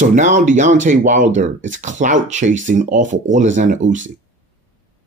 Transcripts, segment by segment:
So now Deontay Wilder is clout chasing off of Alexander Usyk.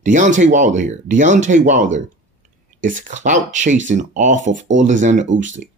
Deontay Wilder here. Deontay Wilder is clout chasing off of Alexander Usyk.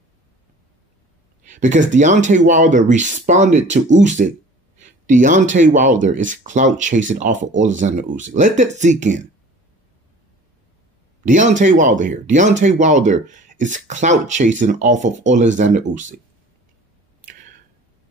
Because Deontay Wilder responded to Usyk. Deontay Wilder is clout chasing off of Alexander Usyk. Let that sink in. Deontay Wilder here. Deontay Wilder is clout chasing off of Alexander Usyk.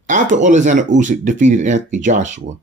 After Alexander Usyk defeated Anthony Joshua,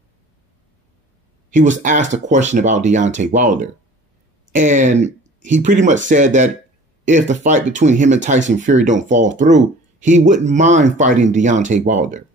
he was asked a question about Deontay Wilder. And he pretty much said that if the fight between him and Tyson Fury don't fall through, he wouldn't mind fighting Deontay Wilder.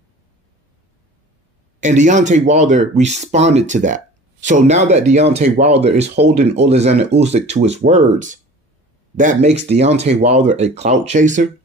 And Deontay Wilder responded to that. So now that Deontay Wilder is holding Alexander Usyk to his words, that makes Deontay Wilder a clout chaser?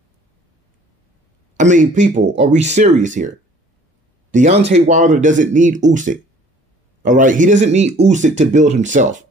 I mean, people, are we serious here? Deontay Wilder doesn't need Usyk. All right. He doesn't need Usyk to build himself.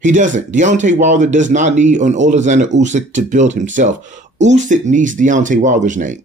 He doesn't. Deontay Wilder does not need an Alexander Usyk to build himself. Usyk needs Deontay Wilder's name.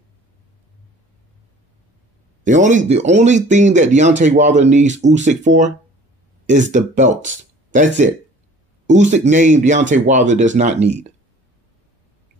The only the only thing that Deontay Wilder needs Usyk for is the belts. That's it. Usyk name Deontay Wilder does not need.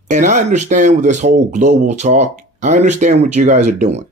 And I understand with this whole global talk. I understand what you guys are doing.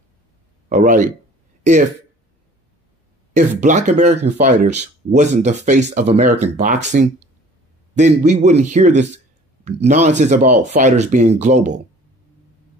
All right. If if black American fighters wasn't the face of American boxing, then we wouldn't hear this nonsense about fighters being global.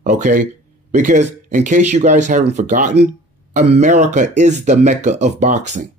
Okay? Because in case you guys haven't forgotten, America is the mecca of boxing.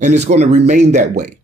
And it's going to remain that way.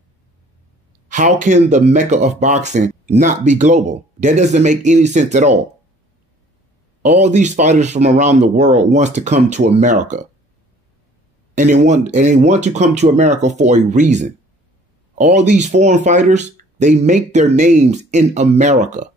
How can the mecca of boxing not be global? That doesn't make any sense at all. All these fighters from around the world wants to come to America and they want and they want to come to America for a reason. All these foreign fighters, they make their names in America.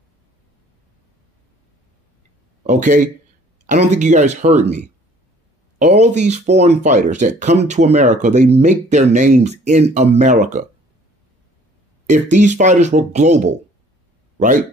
Okay? I don't think you guys heard me. All these foreign fighters that come to America, they make their names in America. If these fighters were global, right?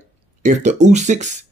If the Usyks,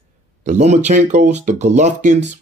the Lomachenkos, the Golovkins,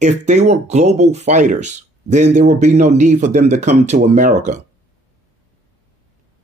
if they were global fighters, then there would be no need for them to come to America.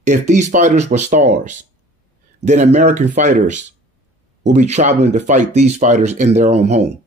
If these fighters were stars, then American fighters will be traveling to fight these fighters in their own home.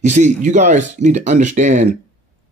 You see, you guys need to understand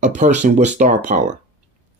a person with star power.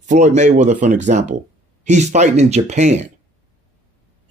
Floyd Mayweather, for an example, he's fighting in Japan.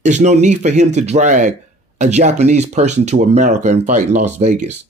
There's no need for him to drag a Japanese person to America and fight in Las Vegas.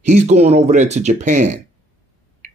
He's going over there to Japan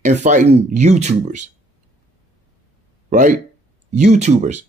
and fighting YouTubers. Right? YouTubers.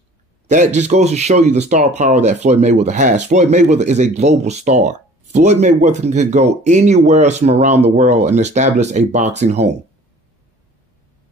That just goes to show you the star power that Floyd Mayweather has. Floyd Mayweather is a global star. Floyd Mayweather can go anywhere else from around the world and establish a boxing home.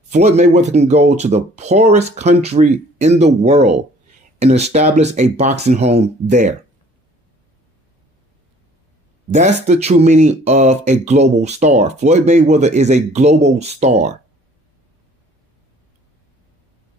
Floyd Mayweather can go to the poorest country in the world and establish a boxing home there. That's the true meaning of a global star. Floyd Mayweather is a global star.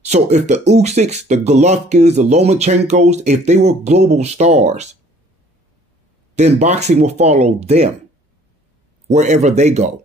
So if the Usyks, the Golovkins, the Lomachenkos, if they were global stars, then boxing will follow them wherever they go.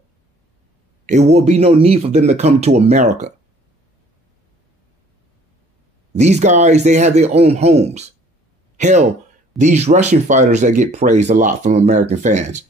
It will be no need for them to come to America. These guys, they have their own homes. Hell, these Russian fighters that get praised a lot from American fans,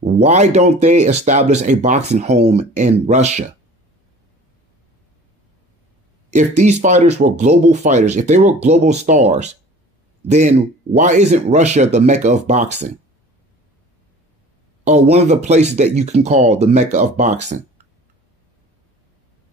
why don't they establish a boxing home in Russia? If these fighters were global fighters, if they were global stars, then why isn't Russia the mecca of boxing? Or one of the places that you can call the mecca of boxing?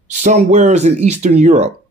Somewhere is in Eastern Europe.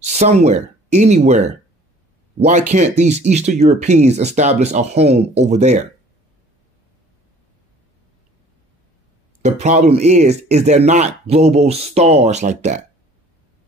Somewhere, anywhere why can't these Eastern Europeans establish a home over there? The problem is, is they're not global stars like that.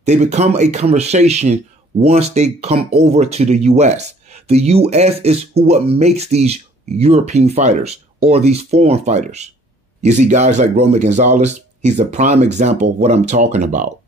They become a conversation once they come over to the U.S. The U.S. is who what makes these European fighters or these foreign fighters. You see guys like Roman Gonzalez, he's a prime example of what I'm talking about.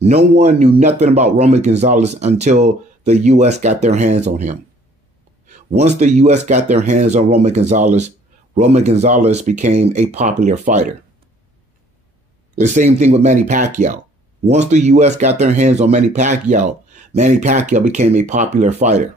No one knew nothing about Roman Gonzalez until the U.S. got their hands on him. Once the U.S. got their hands on Roman Gonzalez, Roman Gonzalez became a popular fighter. The same thing with Manny Pacquiao. Once the U.S. got their hands on Manny Pacquiao, Manny Pacquiao became a popular fighter.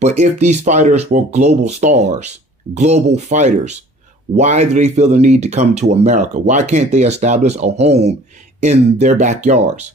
But if these fighters were global stars, global fighters, why do they feel the need to come to America? Why can't they establish a home in their backyards?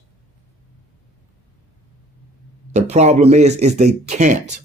The problem is, is they can't.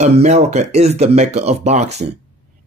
America is the mecca of boxing.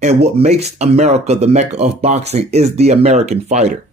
And what makes America the mecca of boxing is the American fighter.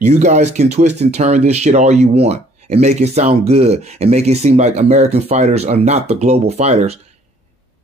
You guys can twist and turn this shit all you want and make it sound good and make it seem like American fighters are not the global fighters.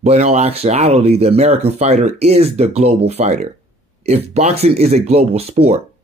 But in all actuality, the American fighter is the global fighter. If boxing is a global sport,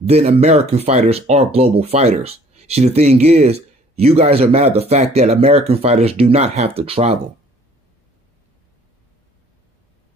then American fighters are global fighters. See, the thing is, you guys are mad at the fact that American fighters do not have to travel.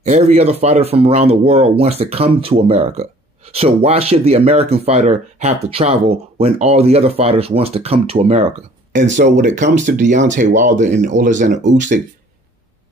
Every other fighter from around the world wants to come to America. So why should the American fighter have to travel when all the other fighters wants to come to America? And so when it comes to Deontay Wilder and Alexander Usyk,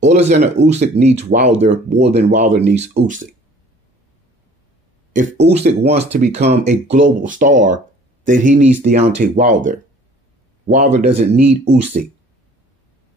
Alexander Usyk needs Wilder more than Wilder needs Usyk. If Usyk wants to become a global star, then he needs Deontay Wilder. Wilder doesn't need Usyk.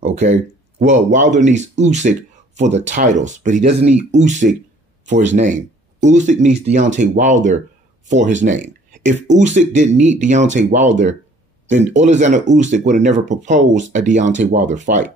Okay? Well, Wilder needs Usyk for the titles, but he doesn't need Usyk for his name. Usyk needs Deontay Wilder for his name. If Usyk didn't need Deontay Wilder, then Alexander Usyk would have never proposed a Deontay Wilder fight.